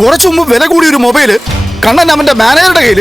കുറച്ചു മുമ്പ് വില കൂടിയ ഒരു മൊബൈൽ കണ്ണൻ അവന്റെ മാനേജറുടെ കയ്യിൽ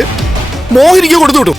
മോഹിനിക്ക് കൊടുത്തു വിട്ടു.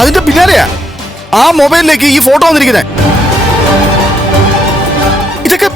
അതിന്റെ പിന്നാലെയാ ആ മൊബൈലിലേക്ക് ഈ ഫോട്ടോ വന്നിരിക്കുന്നത് ഇതൊക്കെ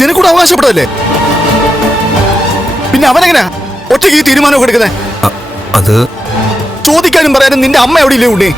നിനക്കൂടെ അവകാശപ്പെട്ടതല്ലേ? പിന്നെ അവനെങ്ങനെയാ ഒറ്റയ്ക്ക് ഈ തീരുമാനമൊക്കെ എടുക്കുന്നേ? അത് ചോദിക്കാനും പറയാനും നിന്റെ അമ്മ എവിടെ ഇല്ലേ ഉണ്ണി?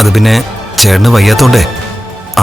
അത് പിന്നെ ചേട്ടന് വയ്യാത്തോണ്ടേ.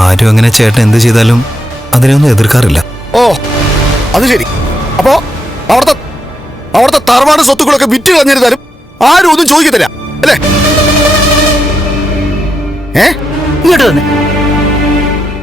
ആരും അങ്ങനെ ചേട്ടൻ എന്ത് ചെയ്താലും അതിനെ ഒന്നും എതിർക്കാറില്ല. ഓ അത് ശരി. അപ്പോ അവിടുത്തെ അവിടുത്തെ തറവാട് സ്വത്തുക്കളൊക്കെ വിറ്റ് കളഞ്ഞിരുന്നാലും ആരും ഒന്നും ചോദിക്കത്തില്ല അല്ലേ? ഏ? ഇങ്ങോട്ട് വന്ന്.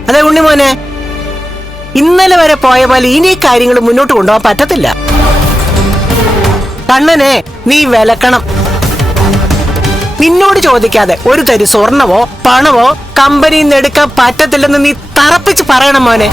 അതെ ഉണ്ണിമോനെ. ഇന്നലെ വരെ പോയ പോലെ ഇനി കാര്യങ്ങൾ മുന്നോട്ട് കൊണ്ടുപോകാൻ പറ്റത്തില്ല. കണ്ണനെ നീ വിലക്കണം. നിന്നോട് ചോദിക്കാതെ ഒരു തരി സ്വർണവോ പണമോ കമ്പനിയിൽ നിന്ന് എടുക്കാൻ പറ്റത്തില്ലെന്ന് നീ തറപ്പിച്ച് പറയണം മോനെ.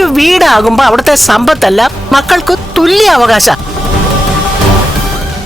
ഒരു വീടാകുമ്പോ അവിടുത്തെ സമ്പത്തല്ല മക്കൾക്ക് തുല്യ അവകാശ.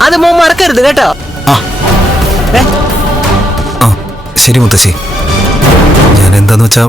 അത് മോ മറക്കരുത് കേട്ടോ. ശരി മുത്തശ്ശി. ഞാൻ എന്താന്ന് വെച്ചാ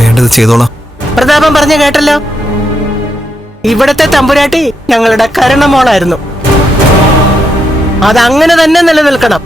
വേണ്ടത് ചെയ്തോളാം. പ്രതാപം പറഞ്ഞ കേട്ടല്ലോ? ഇവിടത്തെ തമ്പുരാട്ടി ഞങ്ങളുടെ കരണമോളായിരുന്നു. അതങ്ങനെ തന്നെ നിലനിൽക്കണം.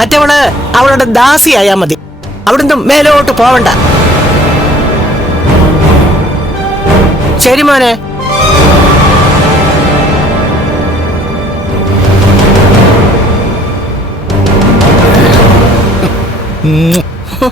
മറ്റവൾ അവളുടെ ദാസിയായാ മതി. അവിടുന്ന് മേലോട്ട് പോവണ്ട. ശരി മോനെ.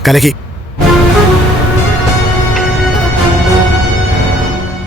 കലക്കി.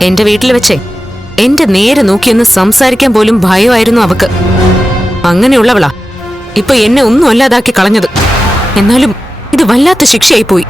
എന്റെ വീട്ടിൽ വെച്ചേ. എന്റെ നേരെ നോക്കിയൊന്ന് സംസാരിക്കാൻ പോലും ഭയമായിരുന്നു അവക്ക്. അങ്ങനെയുള്ളവളാ. ഇപ്പൊ എന്നെ ഒന്നും അല്ലാതാക്കി കളഞ്ഞത്. എന്നാലും ഇത് വല്ലാത്ത ശിക്ഷയായി പോയി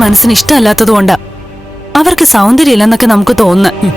മനസ്സിന് ഇഷ്ടമല്ലാത്തതുകൊണ്ടാ. അവർക്ക് സൗന്ദര്യമില്ലെന്നൊക്കെ നമുക്ക് തോന്നുന്നു.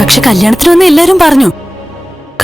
പക്ഷെ കല്യാണത്തിന് വന്ന് എല്ലാരും പറഞ്ഞു.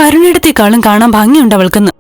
കരുണയെടുത്തേക്കാളും കാണാൻ ഭംഗിയുണ്ട് അവൾക്കെന്ന്.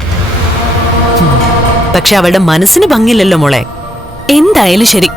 പക്ഷെ അവളുടെ മനസ്സിന് ഭംഗിയില്ലല്ലോ മോളെ. എന്തായാലും ശരി.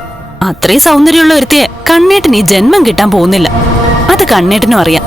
അത്രയും സൗന്ദര്യമുള്ള ഒരുത്തിയെ കണ്ണേട്ടന് ഈ ജന്മം കിട്ടാൻ പോകുന്നില്ല. അത് കണ്ണേട്ടനും അറിയാം.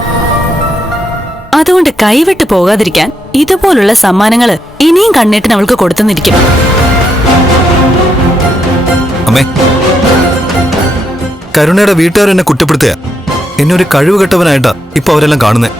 അതുകൊണ്ട് കൈവിട്ട് പോകാതിരിക്കാൻ ഇതുപോലുള്ള സമ്മാനങ്ങൾ ഇനിയും കണ്ണേട്ടൻ അവൾക്ക് കൊടുത്തെന്നിരിക്കും അമ്മേ കരുണയുടെ വീട്ടുകാർ എന്നെ കുറ്റപ്പെടുത്തുക എന്നെ ഒരു കഴിവ് കെട്ടവനായിട്ടാ ഇപ്പൊ അവരെല്ലാം കാണുന്നേ.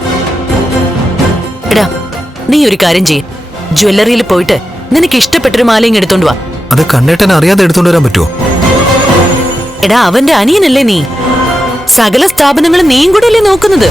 എടാ നീ ഒരു കാര്യം ചെയ്യ്. ജ്വല്ലറിയിൽ പോയിട്ട് നിനക്ക് ഇഷ്ടപ്പെട്ടൊരു മാലയും എടുത്തോണ്ട് വാ. അത് കണ്ണേട്ടൻ അറിയാതെ എടുത്തോണ്ട് വരാൻ പറ്റുമോ എടാ അവന്റെ അനിയനല്ലേ നീ? സകല സ്ഥാപനങ്ങളും നീയും കൂടെ അല്ലേ നോക്കുന്നത്?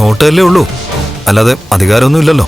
നോട്ടല്ലേ ഉള്ളൂ. അല്ലാതെ അധികാരമൊന്നും ഇല്ലല്ലോ.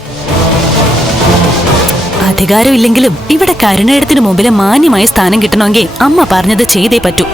അധികാരം ഇല്ലെങ്കിലും ഇവിടെ കരുണയിടത്തിന് മുമ്പിലെ മാന്യമായ സ്ഥാനം കിട്ടണമെങ്കിൽ അമ്മ പറഞ്ഞത് ചെയ്തേ പറ്റൂ.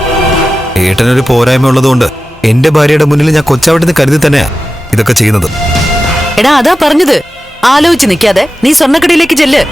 ഏട്ടനൊരു പോരായ്മ ഉള്ളതുകൊണ്ട് എന്റെ ഭാര്യയുടെ മുന്നിൽ ഞാൻ കൊച്ചാവട്ടെന്ന് കരുതി തന്നെയാ ഇതൊക്കെ ചെയ്യുന്നത്. എടാ അതാ പറഞ്ഞത്. ആലോചിച്ച് നിൽക്കാതെ. നീ സ്വർണക്കടയിലേക്ക് ചെല്ല്.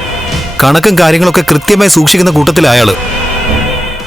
കണക്കും കാര്യങ്ങളൊക്കെ കൃത്യമായി സൂക്ഷിക്കുന്ന കൂട്ടത്തിൽ അയാൾ.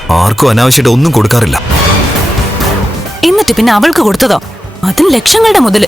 ആർക്കും അനാവശ്യമായിട്ട് ഒന്നും കൊടുക്കാറില്ല. എന്നിട്ട് പിന്നെ അവൾക്ക് കൊടുത്തതോ? അതും ലക്ഷങ്ങളുടെ മുതൽ.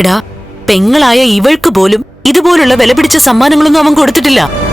എടാ പെങ്ങളായ ഇവൾക്ക് പോലും ഇതുപോലുള്ള വില പിടിച്ച സമ്മാനങ്ങളൊന്നും അവൻ കൊടുത്തിട്ടില്ല.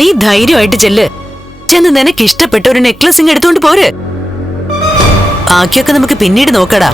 നീ ധൈര്യമായിട്ട് ചെല്ല്. ചെന്ന് നിനക്ക് ഇഷ്ടപ്പെട്ട ഒരു നെക്ലസ് ഇങ്ങ് എടുത്തോണ്ട് പോര്. ആക്കിയൊക്കെ നമുക്ക് പിന്നീട് നോക്കടാ.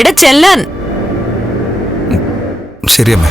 എടാ ചെല്ലാൻ. ശരിയമ്മേ.